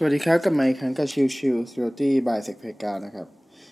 สวัสดีครับกับไมค์ครั้งกับชิวชิว Security by s e c p e g a นะครับ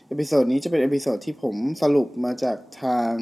episode นี้จะเป็น episode ที่ผมสรุปมาจากทาง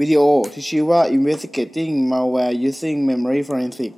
วิดีโอที่ชื่อว่า Investigating Malware Using Memory Forensic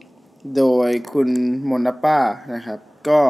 โดยคุณ Monnappa นะครับ ก็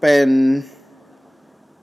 เป็น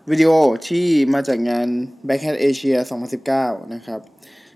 วิดีโอที่มาจากงาน Black Hat Asia 2019 นะครับ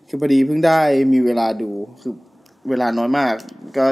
คือพอดีเพิ่งได้มีเวลาดู คือเวลาน้อยมาก ก็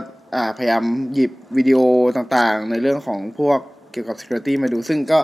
พยายามหยิบวิดีโอต่างๆ ในเรื่องของพวกเกี่ยวกับ security มาดู ซึ่งก็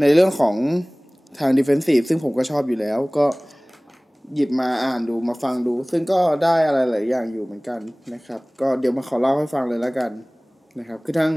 ในเรื่องของทาง defensive ซึ่งผมก็ชอบอยู่แล้วก็หยิบมาอ่านดูมาฟังดู ซึ่งก็ได้อะไรหลายอย่างอยู่เหมือนกันนะครับ ก็เดี๋ยวมาขอเล่าให้ฟังเลยแล้วกันนะครับ คือทั้ง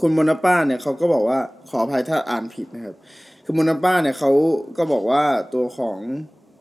คุณมนป้าเนี่ยเขาก็บอกว่าขออภัยถ้าอ่านผิดนะครับ คือมนป้าเนี่ยเขาก็บอกว่าตัวของ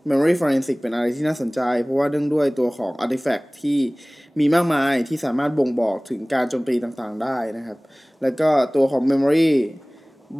Memory Forensic เป็นอะไรที่น่าสนใจ เพราะว่าเนื่องด้วยตัวของ Artifact ที่มีมากมายที่สามารถบ่งบอกถึงการโจมตีต่างๆได้นะครับ แล้วก็ตัวของ Memory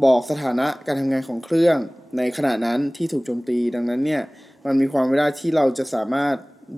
บอกสถานะการทำงานของเครื่องในขณะนั้นที่ถูกโจมตี ดังนั้นเนี่ยมันมีความไม่ได้ที่เราจะสามารถ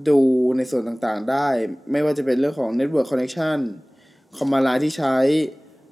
ดูในส่วนต่างๆได้ ไม่ว่าจะเป็นเรื่องของ Network Connection Command Line ที่ใช้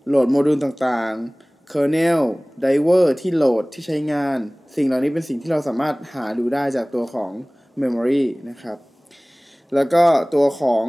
โหลดโมดูลต่างๆ Kernel Driver ที่โหลดที่ใช้งาน สิ่งเหล่านี้เป็นสิ่งที่เราสามารถหาดูได้จากตัวของ Memory นะครับ แล้วก็ตัวของ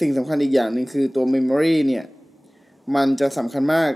สิ่งสำคัญอีกอย่างหนึ่งคือตัว Memory เนี่ย มันจะสำคัญมาก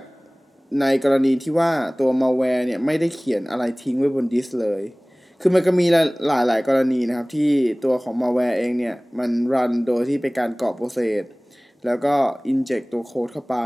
ในกรณีที่ว่าตัว malware เนี่ย ไม่ได้เขียนอะไรทิ้งไว้บนดิสเลย คือมันก็มีหลายหลายกรณีนะครับ ที่ตัวของ malware เองเนี่ย มันรันโดยที่ไปการเกรอบโปรเซสแล้วก็ inject ตัวโค้ดเข้าไป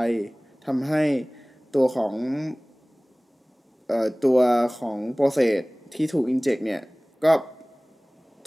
ทำให้ ตัวของเอ่อตัวของ process ที่ถูก inject เนี่ย ก็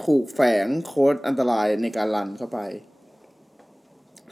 ถูกแฝงโค้ดอันตรายในการรันเข้าไป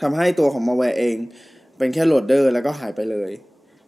ทำให้ตัวของ malware เองเป็นแค่ loader แล้วก็หายไปเลย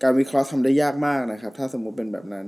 การวิเคราะห์ทำได้ยากมากนะครับ ถ้าสมมุติเป็นแบบนั้น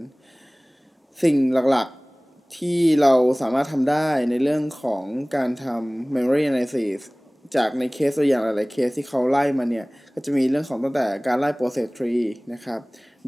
สิ่งหลักๆที่เราสามารถทำได้ในเรื่องของการทำ memory analysis จากในเคสตัวอย่างหลาย ๆ เคสที่เขาไล่มาเนี่ย ก็จะมีเรื่องของตั้งแต่การไล่ process tree นะครับ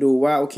ดูว่าโอเค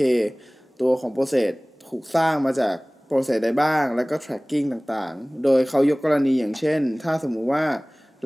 ตัวของ process ถูกสร้างมาจาก process ใดบ้าง แล้วก็ tracking ต่าง ๆ โดยเขายกกรณีอย่างเช่น ถ้าสมมุติว่า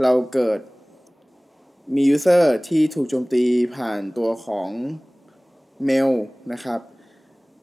เราเกิดมี user ที่ถูกโจมตีผ่านตัวของเมลนะครับ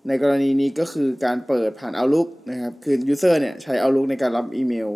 ในกรณีนี้ก็คือการเปิดผ่าน Outlook นะครับ คือ user เนี่ยใช้ Outlook ในการรับอีเมล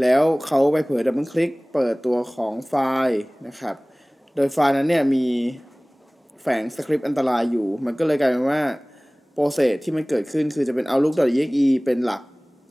แล้วเขาไปเผลอ double click เปิดตัวของไฟล์นะครับ โดยไฟล์นั้นเนี่ยมีแฝงสคริปต์อันตรายอยู่ มันก็เลยกลายเป็นว่า process ที่มันเกิดขึ้นคือจะเป็น outlook.exe เป็นหลัก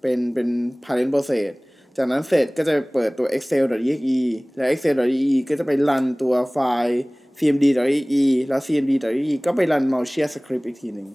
เป็นเป็น parent process จากนั้นเสร็จก็จะเปิดตัว excel.exe และ excel.exe ก็จะไปรันตัวไฟล์ cmd.exe แล้ว cmd.exe ก็ไปรัน malicious script อีกทีหนึ่ง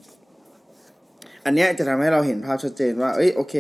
อันนี้จะทำให้เราเห็นภาพชัดเจนว่า เอ้ยโอเค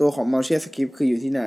ตัวของ m a l t i s c r i p t คืออยู่ที่ไหน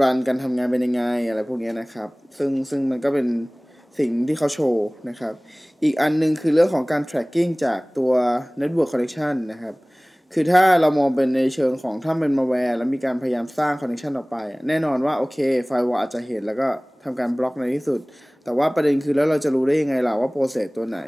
รันการทำงานเป็นยังไงอะไรพวกนี้นะครับ ซึ่งซึ่งมันก็เป็นสิ่งที่เขาโชว์นะครับ อีกอันนึงคือเรื่องของการ tracking จากตัว network connection นะครับ คือถ้าเรามองเป็นในเชิงของถ้าเป็นมาแวร์แล้วมีการพยายามสร้าง connection ออกไป แน่นอนว่าโอเค firewall อาจจะเห็นแล้วก็ทำการบล็อกในที่สุด แต่ว่าประเด็นคือแล้วเราจะรู้ได้ยังไงล่ะว่า process ตัวไหน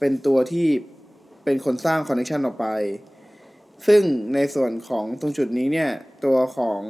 เป็นตัวที่ เป็นคนสร้าง connection ออกไป ซึ่งในส่วนของตรงจุดนี้เนี่ย ตัวของ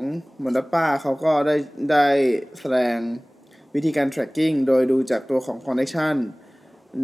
Monnappa เขาก็ได้ได้แสดงวิธีการ tracking โดยดูจากตัวของ connection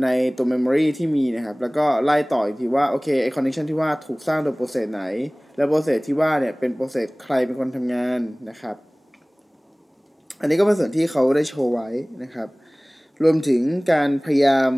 ในตัว memory ที่มีนะครับ แล้วก็ไล่ต่ออีกทีว่า โอเคไอ้ connection ที่ว่าถูกสร้างโดย process ไหน และ process ที่ว่าเนี่ย เป็น process ใครเป็นคนทำงานนะครับ อันนี้ก็เป็นส่วนที่เขาได้โชว์ไว้นะครับ รวมถึงการพยายาม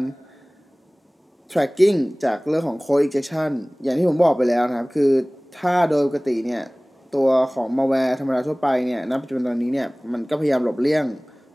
tracking จากเรื่องของ code injection อย่างที่ผมบอกไปแล้วนะครับ คือถ้าโดยปกติเนี่ยตัวของ malware ธรรมดาทั่วไปเนี่ยณปัจจุบันตอนนี้เนี่ยมันก็พยายามหลบเลี่ยง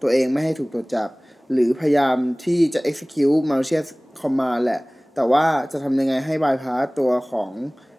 ตัวเองไม่ให้ถูกตรวจจับ หรือพยายามที่จะ execute malicious command แหละ แต่ว่าจะทำยังไงให้ bypass ตัวของ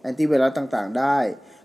antivirus ต่างๆ ได้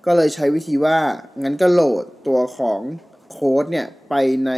ก็เลยใช้วิธีว่า งั้นก็โหลดตัวของโค้ดเนี่ยไปใน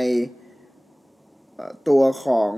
ตัวของ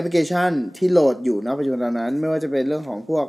แอปพลิเคชันที่โหลดอยู่นะปัจจุบันนั้น ไม่ว่าจะเป็นเรื่องของพวก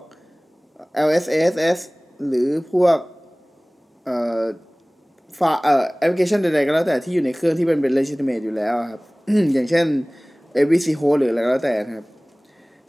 LSASS หรือพวกเอ่อฝาเอ่อแอปพลิเคชันใดๆก็แล้วแต่ที่อยู่ในเครื่องที่เป็นเป็น legitimate อยู่แล้วครับ อย่างเช่น svchost หรืออะไรก็แล้วแต่นะครับ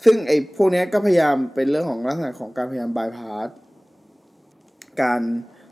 ซึ่งไอ้พวกนี้ก็พยายามเป็นเรื่องของลักษณะของการพยายาม bypass การ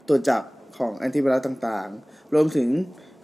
ตรวจจับของแอนติไวรัสต่างๆ รวมถึง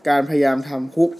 การพยายามทำ hook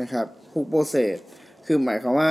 นะครับ hook process คือหมายความว่า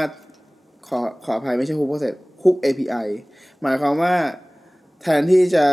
ขอขออภัยไม่ใช่ hook process hook API หมายความว่าแทนที่จะ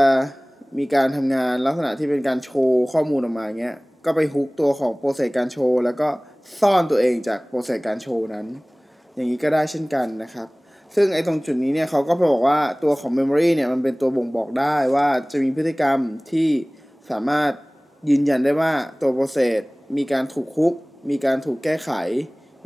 มีการทำงานลักษณะที่เป็นการโชว์ข้อมูลออกมาเงี้ย ก็ไป hook ตัวของ process การโชว์ แล้วก็ซ่อนตัวเองจาก process การโชว์นั้น อย่างนี้ก็ได้เช่นกันนะครับ ซึ่งไอ้ตรงจุดนี้เนี่ยเขาก็บอกว่าตัวของ Memory เนี่ยมันเป็นตัวบ่งบอกได้ว่าจะมีพฤติกรรมที่สามารถยืนยันได้ว่าตัวโปรเซสมีการถูกคุก มีการถูกแก้ไข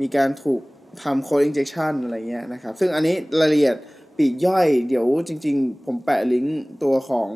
มีการถูก ทำ code injection อะไรเงี้ยนะครับ ซึ่งอันนี้รายละเอียดปีกย่อย เดี๋ยวจริง ๆ ผมแปะลิงก์ตัวของ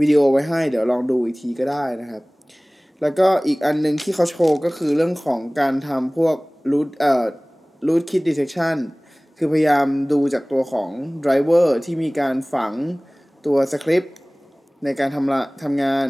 วิดีโอไว้ให้ เดี๋ยวลองดูอีกทีก็ได้นะครับ แล้วก็อีกอันหนึงที่เขาโชว์ก็คือเรื่องของการทำพวก root เอ่อ root kit detection คือพยายามดูจากตัวของ driver ที่มีการฝังตัวสคริปต์ในการทำละทำงาน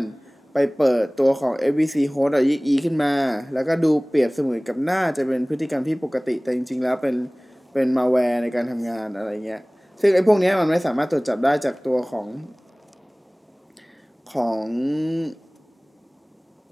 ไปเปิดตัวของ svchost.exe ขึ้นมา แล้วก็ดูเปรียบเสมือนกับหน้าจะเป็นพฤติกรรมที่ปกติ แต่จริง ๆ แล้วเป็นเป็นมัลแวร์ในการทำงานอะไรเงี้ย ซึ่งไอ้พวกนี้มันไม่สามารถตรวจจับได้จากตัวของ ของ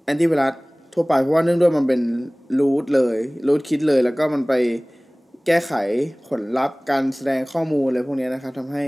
แอนตี้ไวรัสทั่วไปเพราะว่าเนื่องด้วยมันเป็น root เลยรูทคิดเลย แล้วก็มันไปแก้ไขผลลัพธ์การแสดงข้อมูลอะไรพวกนี้นะครับทำให้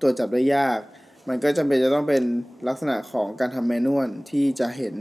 ตรวจจับได้ยาก มันก็จำเป็นจะต้องเป็นลักษณะของการทำแมนนวลที่จะเห็น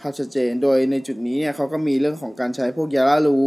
ภาพชัดเจน โดยในจุดนี้เนี่ยเขาก็มีเรื่องของการใช้พวกยาลารู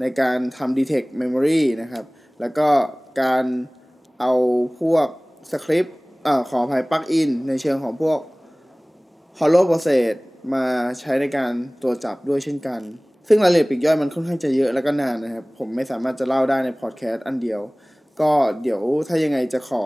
ในการทำ detect memory นะครับ แล้วก็การเอาพวกสคริปต์อ่าขออภัยปลั๊กอินในเชิงของพวก hollow process มาใช้ในการตรวจจับด้วยเช่นกัน ซึ่งรายละเอียดปีกย่อยมันค่อนข้างจะเยอะแล้วก็นานนะครับ ผมไม่สามารถจะเล่าได้ในพอดแคสต์อันเดียว ก็เดี๋ยวถ้ายังไงจะขอ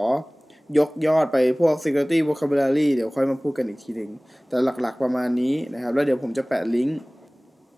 ยกยอดไปพวก security vocabulary เดี๋ยวค่อยมาพูดกันอีกทีหนึ่งแต่หลักๆประมาณนี้นะครับ แล้วเดี๋ยวผมจะแปะลิงก์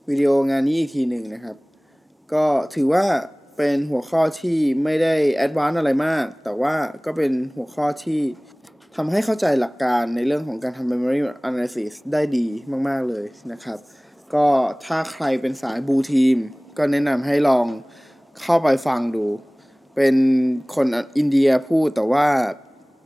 วิดีโองานนี้อีกทีหนึ่งนะครับ ก็ถือว่าเป็นหัวข้อที่ไม่ได้ advance อะไรมาก แต่ว่าก็เป็นหัวข้อที่ทำให้เข้าใจหลักการในเรื่องของการทำ memory analysis ได้ดีมาก ๆ เลยนะครับ ก็ถ้าใครเป็นสายบูทีม ก็แนะนำให้ลองเข้าไปฟังดู เป็นคนอินเดียพูดแต่ว่า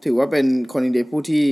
ถือว่าเป็นคนอินเดียพูดที่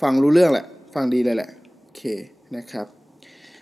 ฟังรู้เรื่องแหละ ฟังดีเลยแหละ โอเคนะครับ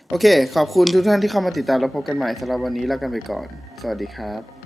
โอเค ขอบคุณทุกท่านที่เข้ามาติดตามแล้วพบกันใหม่สำหรับวันนี้แล้วกันไปก่อน สวัสดีครับ